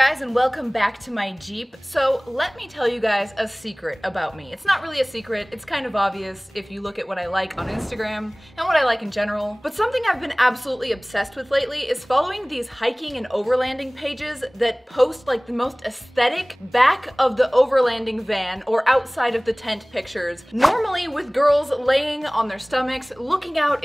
guys and welcome back to my Jeep. So let me tell you guys a secret about me. It's not really a secret, it's kind of obvious if you look at what I like on Instagram and what I like in general. But something I've been absolutely obsessed with lately is following these hiking and overlanding pages that post like the most aesthetic back of the overlanding van or outside of the tent pictures. Normally with girls laying on their stomachs, looking out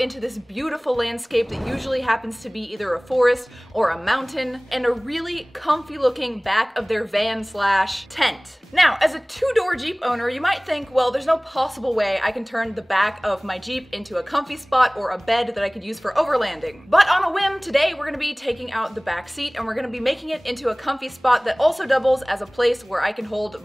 into this beautiful landscape that usually happens to be either a forest or a mountain and a really comfy looking back of their van slash tent. Now, as a two-door Jeep owner, you might think, well, there's no possible way I can turn the back of my Jeep into a comfy spot or a bed that I could use for overlanding. But on a whim, today we're gonna be taking out the back seat and we're gonna be making it into a comfy spot that also doubles as a place where I can hold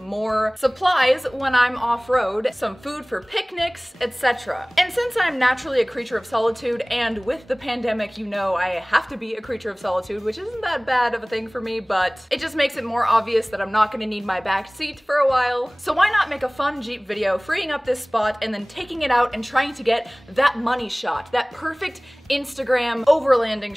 more supplies when I'm off-road, some food for picnics, etc. And since I'm naturally a creature of solitude, and with the pandemic, you know I have to be a creature of solitude, which isn't that bad of a thing for me, but it just makes it more obvious that I'm not gonna need my back seat for a while. So why not make a fun Jeep video freeing up this spot and then taking it out and trying to get that money shot, that perfect Instagram overlanding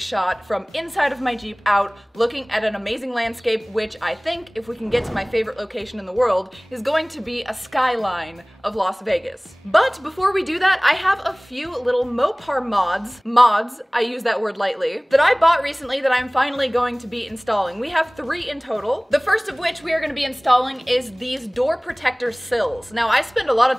shot from inside of my Jeep out looking at an amazing landscape, which I think, if we can get to my favorite location in the world, is going to be a skyline of Las Vegas. But before we do that, I have a few little Mopar mods, mods, I use that word lightly, that I bought recently that I'm finally going to be installing. We have three in total. The first of which we are going to be installing is these door protector sills. Now I spend a lot of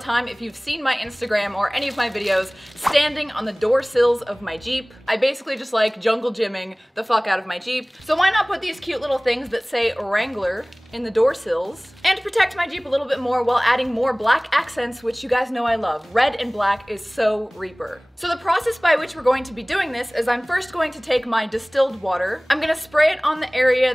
time, if you've seen my Instagram or any of my videos, standing on the door sills of my Jeep. I basically just like jungle gymming the fuck out of my Jeep. So why not put these cute little things that say Wrangler in the door sills and protect my Jeep a little bit more while adding more black accents, which you guys know I love. Red and black is so Reaper. So the process by which we're going to be doing this is I'm first going to take my distilled water. I'm gonna spray it on the area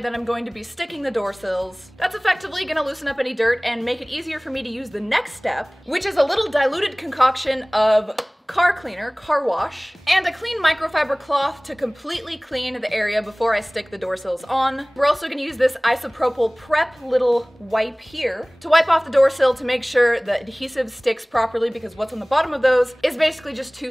that I'm going to be sticking the door sills. That's effectively gonna loosen up any dirt and make it easier for me to use the next step, which is a little diluted concoction of car cleaner, car wash, and a clean microfiber cloth to completely clean the area before I stick the door sills on. We're also gonna use this isopropyl prep little wipe here to wipe off the door sill to make sure the adhesive sticks properly because what's on the bottom of those is basically just two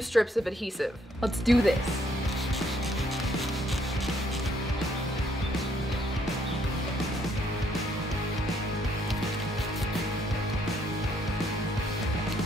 strips of adhesive. Let's do this.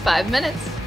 Five minutes.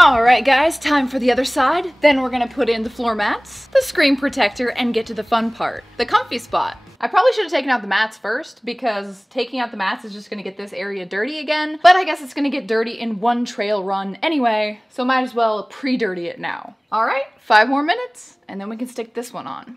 Done. All right, guys, time for the other side. Then we're gonna put in the floor mats, the screen protector, and get to the fun part, the comfy spot. I probably should have taken out the mats first because taking out the mats is just gonna get this area dirty again, but I guess it's gonna get dirty in one trail run anyway, so might as well pre-dirty it now. All right, five more minutes, and then we can stick this one on.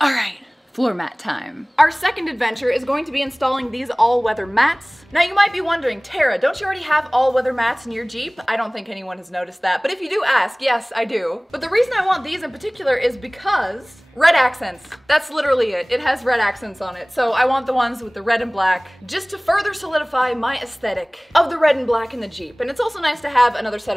All right, floor mat time. Our second adventure is going to be installing these all-weather mats. Now you might be wondering, Tara, don't you already have all-weather mats in your Jeep? I don't think anyone has noticed that, but if you do ask, yes, I do. But the reason I want these in particular is because red accents. That's literally it. It has red accents on it. So I want the ones with the red and black just to further solidify my aesthetic of the red and black in the Jeep. And it's also nice to have another set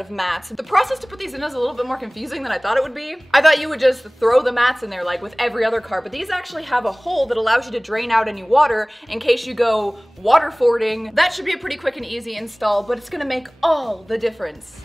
of mats. The process to put these in is a little bit more confusing than I thought it would be. I thought you would just throw the mats in there like with every other car, but these actually have a hole that allows you to drain out any water in case you go water fording. That should be a pretty quick and easy install, but it's gonna make all the difference.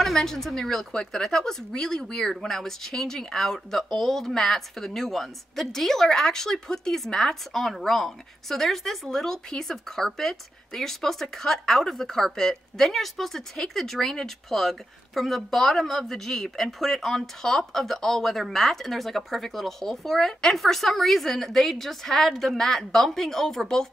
Want to mention something real quick that I thought was really weird when I was changing out the old mats for the new ones. The dealer actually put these mats on wrong. So there's this little piece of carpet that you're supposed to cut out of the carpet. Then you're supposed to take the drainage plug from the bottom of the Jeep and put it on top of the all-weather mat and there's like a perfect little hole for it. And for some reason, they just had the mat bumping over both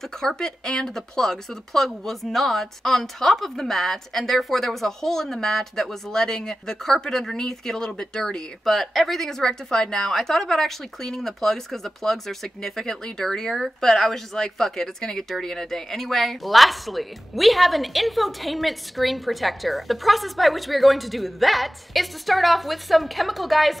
the carpet and the plug. So the plug was not on top of the mat and therefore there was a hole in the mat that was letting the carpet underneath get a little bit dirty. But everything is rectified now. I thought about actually cleaning the plugs because the plugs are significantly dirtier, but I was just like, fuck it, it's gonna get dirty in a day. Anyway, lastly, we have an infotainment screen protector. The process by which we are going to do that is to start off with some Chemical Guys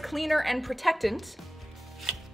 cleaner and protectant.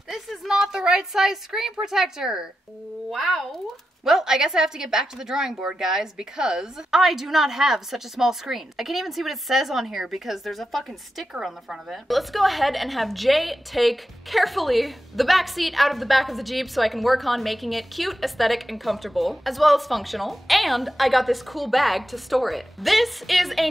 This is not the right size screen protector. Wow. Well, I guess I have to get back to the drawing board, guys, because I do not have such a small screen. I can't even see what it says on here because there's a fucking sticker on the front of it. Let's go ahead and have Jay take carefully the back seat out of the back of the Jeep so I can work on making it cute, aesthetic, and comfortable, as well as functional. And I got this cool bag to store it. This is a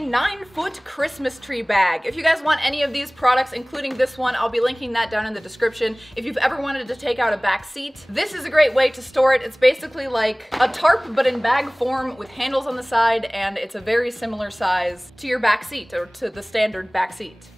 nine foot Christmas tree bag. If you guys want any of these products, including this one, I'll be linking that down in the description. If you've ever wanted to take out a back seat, this is a great way to store it. It's basically like like a tarp but in bag form with handles on the side and it's a very similar size to your back seat or to the standard back seat.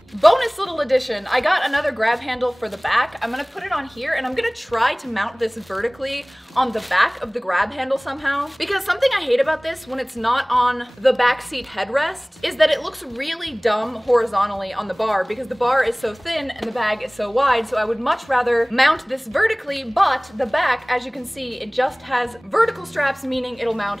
Bonus little addition, I got another grab handle for the back. I'm gonna put it on here and I'm gonna try to mount this vertically on the back of the grab handle somehow. Because something I hate about this when it's not on the back seat headrest is that it looks really dumb horizontally on the bar because the bar is so thin and the bag is so wide. So I would much rather mount this vertically, but the back, as you can see, it just has vertical straps, meaning it'll mount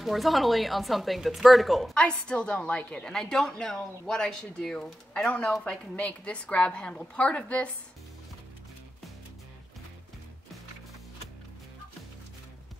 horizontally on something that's vertical. I still don't like it and I don't know what I should do. I don't know if I can make this grab handle part of this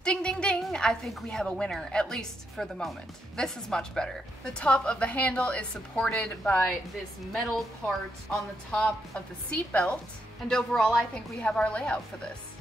Ding, ding, ding! I think we have a winner, at least for the moment. This is much better. The top of the handle is supported by this metal part on the top of the seat belt, and overall I think we have our layout for this.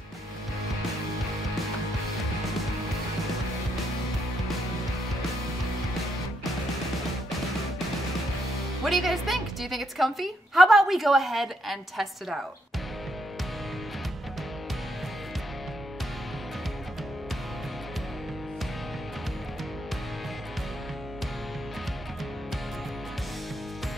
What do you guys think? Do you think it's comfy? How about we go ahead and test it out?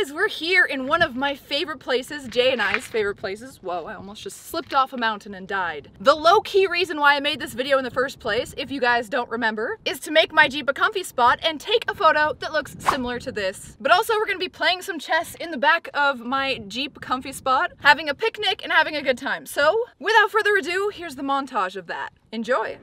Guys, we're here in one of my favorite places, Jay and I's favorite places. Whoa, I almost just slipped off a mountain and died. The low-key reason why I made this video in the first place, if you guys don't remember, is to make my Jeep a comfy spot and take a photo that looks similar to this. But also we're gonna be playing some chess in the back of my Jeep comfy spot, having a picnic and having a good time. So, without further ado, here's the montage of that. Enjoy!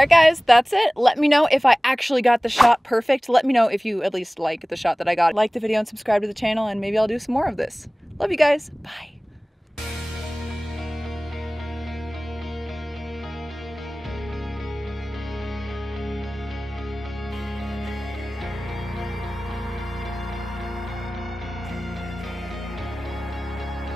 Right, guys, that's it. Let me know if I actually got the shot perfect. Let me know if you at least like the shot that I got. Like the video and subscribe to the channel, and maybe I'll do some more of this. Love you guys. Bye.